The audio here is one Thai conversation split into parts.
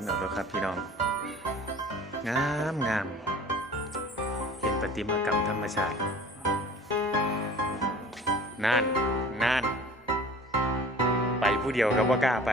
บิ่งเอาเด้อครับพี่น้อง งามงาม เป็นประติมากรรมธรรมชาติ นั่นนั่น ไปผู้เดียวก็บ่กล้าไป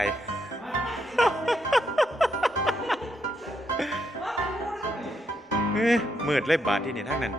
เฮ้ยมืดเลยบาดที่นี่ทั้งนั้น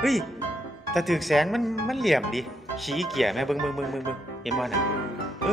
เฮ้ยแต่ถึกแสงมันมันเหลี่ยมดิชี้เกี่ยแม่เบิ่งเบิ่งเบิ่งเบิ่งเบิ่งเห็นบ่น่ะเอ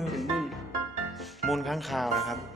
อมูลค้างคาวนะครับโอ้มัน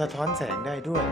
สะท้อนแสงได้ด้วย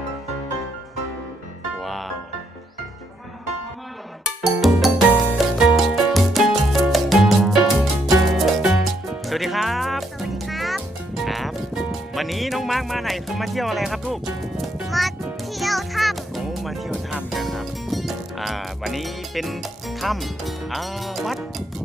ว้าว สวัสดีครับสวัสดีครับ ครับ วันนี้น้องมาร์กมาไหนคือมาเที่ยวอะไรครับลูก มาเที่ยวถ้โอ้มาเที่ยวถ้ำนะครับ อ่า วันนี้เป็นถ้ำอ่าวัด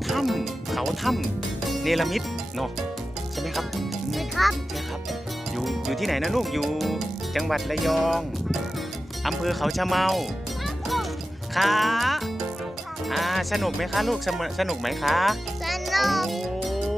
ถ้ำเขาถ้ำเนรมิตเนาะใช่ไหมครับำนะครับนะครับ อยู่อยู่ที่ไหนนะลูกอยู่จังหวัดระยองอำเภอเขาชะเมาค่ะอ่าสนุกไหมคะลูกสนุกสนุกไหมคะสโอ้นุ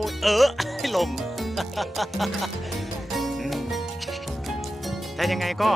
กเออให้ลมอืมถ้ายังไงก็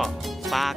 ฝาก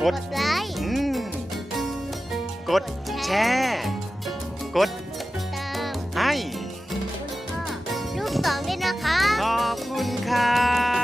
กกดดไลค์อืมกดแชร์กดตามให้คุณพ่อลูกสองด้วยนะคะขอบคุณครั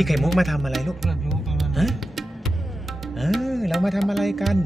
พี่ไข่มุกมาทำอะไรลูกฮะเออเรามาทำอะไรกัน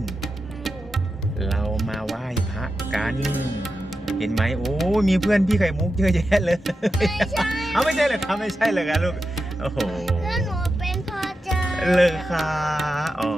เรามาไหว้พระกัน เห็นไหมโอ้ยมีเพื่อนพี่ไข่มุกเยอะแยะเลยไม่ใช่เอาไม่ใช่เลยครับไม่ใช่เลยครับลูกโอ้โหเพื่อนหนูเป็นพ่อจ้าเลยค่ะอ๋อ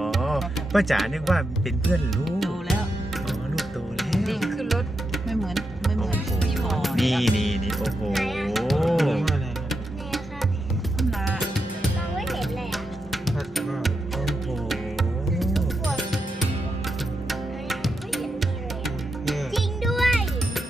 ป้าจ๋านึกว่าเป็นเพื่อนลูโตกแล้วอ๋อลูกโตแล้วเด้งขึ้นรถไม่เหมือนไม่เหมือนพี่พอนี่นี่นี่โอ้โห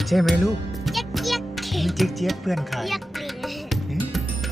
ใช่ไหมลูกเจี๊ยกเจี๊ยกนี่เจี๊ยกเจี๊ยบเพื่อนใครเจี๊ยกลิงหืม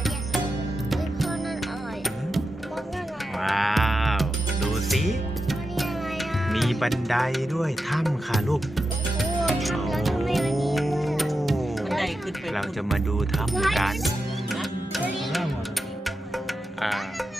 เจี๊ยกเฮ้ยพ่อนั่นอร่อยหืมพ่อนั่นอร่อยว้าว ดูสิอันนี้อะไรอะมีบันไดด้วยถ้ำค่ะลูกโอ้ทำแล้วทำไมมันดีบันไดขึ้นไปเราจะมาดูถ้ำกันนะอ่า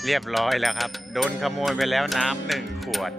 เรียบร้อยแล้วครับ โดนขโมยไปแล้วน้ำหนึ่งขวด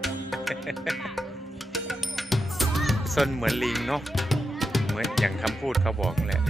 ซนเหมือนลิงเนาะ เหมือนอย่างคำพูดเขาบอกนั่นแหละ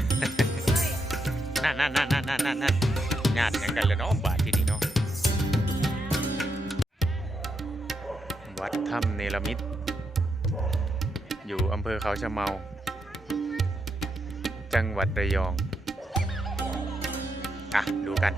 นั่นนั่นนั่นนั่นนั่นนั่นนั่นญาติยังกันเลยเนาะบาทที่นี่เนาะ วัดถ้ำเนรมิต อยู่อำเภอเขาชะเมา จังหวัดระยอง อะ ดูกัน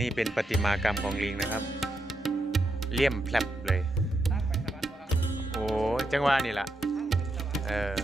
นี่เป็นประติมากรรมของลิงนะครับ เลี่ยมแผลบเลย โอ้จังหวะนี่ล่ะ เออ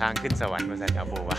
ทางขึ้นสวรรค์บนสันอาโบวะ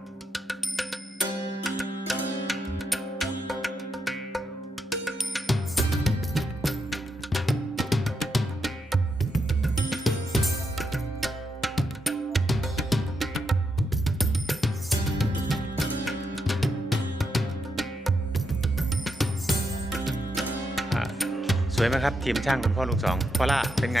สวยไหมครับ ทีมช่างคุณพ่อลูกสองพ่อล่าเป็นไง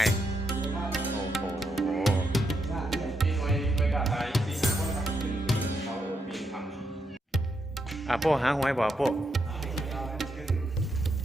โอ้โหอะโป้หาหวยบ่โป้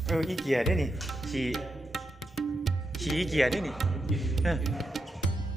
เอออีเกียได้นี่ขี่ขี่อีเกียได้นี่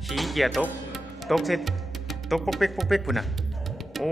ขี่อีเกียตกตกเสร็จตกปุ๊กเป๊กปุ๊กเป๊กพุ่นอะโอ้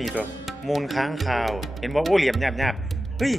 นี่ตัวมูลค้างคาว เห็นบอกโอ้เหลี่ยมหยาบหยาบเฮ้ย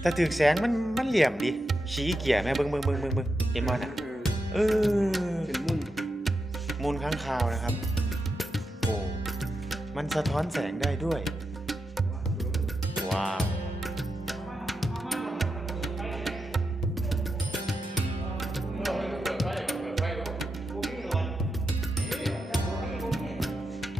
แต่ถือแสงมันมันเหลี่ยมดิชี้เกียร์แม่เบิ้งเบิ้งเบิ้งเบิ้งเบิ้งเห็นบ่น่ะเออเป็นมุนมุนข้างคาวนะครับ โอ้มันสะท้อนแสงได้ด้วย ว้าว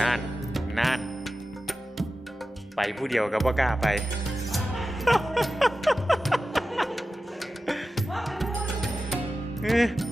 นั่น นั่น ไปผู้เดียวกับว่ากล้าไป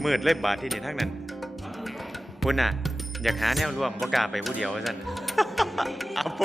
เมืดเลยบบาทที่นี่ทั้งนั้นคุณน่ะ อยากหาแนวร่วมว่ากล้าไปผู้เดียวสั่นอาโป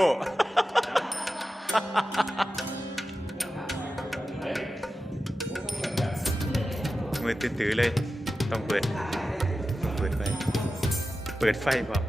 มือตื้อๆเลย ต้องเปิด เปิดไฟ เปิดไฟเปล่า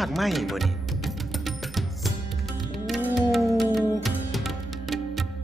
ากไหมบ่นี่โอ้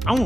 เอ้า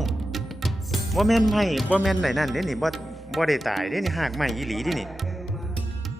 บ่แม่นไหมบ่แม่นไหนนั่นเด้นี่บ่บ่ได้ตายเด้นี่หากไหมอีหลีเดินี่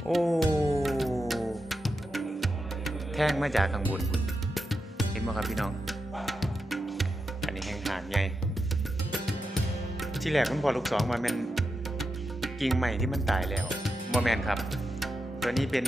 โอ้แท่งมาจากข้างบนเห็นไหมครับพี่น้อง อันนี้แห้งหางไงที่แรกคุณพ่อลูกสองมาเป็นกิ่งใหม่ที่มันตายแล้วโมแมนครับ ตัวนี้เป็น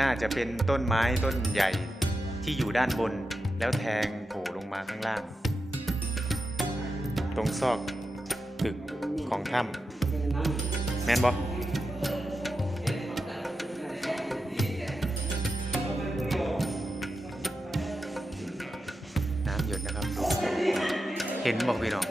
น่าจะเป็นต้นไม้ต้นใหญ่ที่อยู่ด้านบนแล้วแทงโผล่ลงมาข้างล่าง ตรงซอกตึกของถ้ำแมนบอน้ำหยดนะครับ เห็นบอกพี่น้อง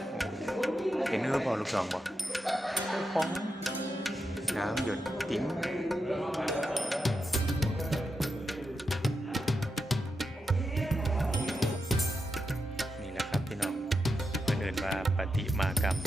เห็นเออพอลูกสองบอกป้องน้ำหยดติ้ง ติมากรรม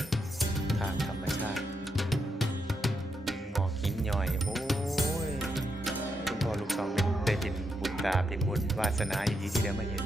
ทางธรรมชาติหงอกหินย่อย โอ้ยคุณพ่อลูกสองเป็นได้เห็นบุญตาเป็นบุญวาสนาอย่างนี้ที่ได้มาเห็น